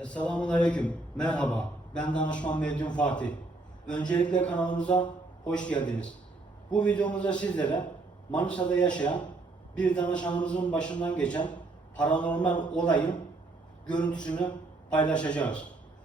Esselamun Aleyküm. Merhaba. Ben danışman medyum Fatih. Öncelikle kanalımıza hoş geldiniz. Bu videomuzda sizlere Manisa'da yaşayan bir danışanımızın başından geçen paranormal olayın görüntüsünü paylaşacağız.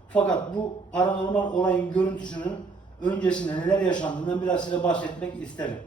Fakat bu paranormal olayın görüntüsünün öncesinde neler yaşandığından biraz size bahsetmek isterim.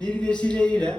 Bir vesileyle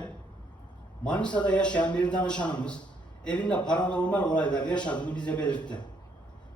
Manisa'da yaşayan bir danışanımız evinde paranormal olaylar yaşadığını bize belirtti.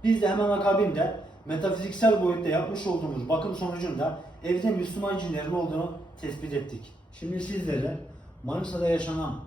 Biz de hemen akabinde metafiziksel boyutta yapmış olduğumuz bakım sonucunda evde Müslüman cinlerin olduğunu tespit ettik. Şimdi sizlere Manisa'da yaşanan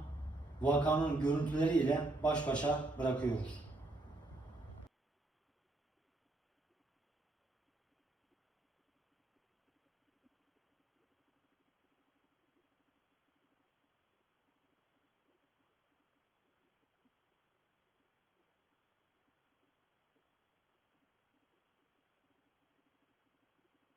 vakanın görüntüleriyle baş başa bırakıyoruz.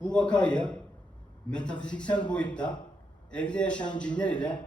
Bu vakayı metafiziksel boyutta evde yaşayan cinler ile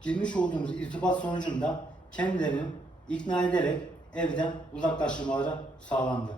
girmiş olduğumuz irtibat sonucunda kendilerini ikna ederek evden uzaklaştırmaları sağlandı.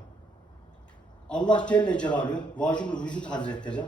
Allah Celle Celaluhu Vacibül Vücut Hazretleri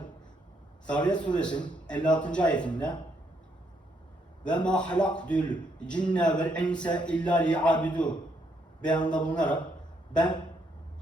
Zariyat Suresinin 56. ayetinde ve ma halaktul cinne vel ense illa li'abidu beyanında bulunarak ben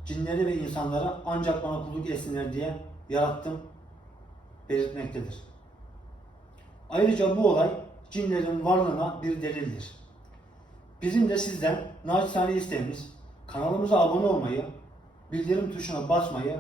cinleri ve insanları ancak bana kulluk etsinler diye yarattım belirtmektedir. Ayrıca bu olay cinlerin varlığına bir delildir. Bizim de sizden naçizane isteğimiz kanalımıza abone olmayı, bildirim tuşuna basmayı,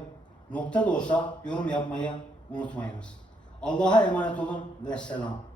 nokta da olsa yorum yapmayı unutmayınız. Allah'a emanet olun ve selam.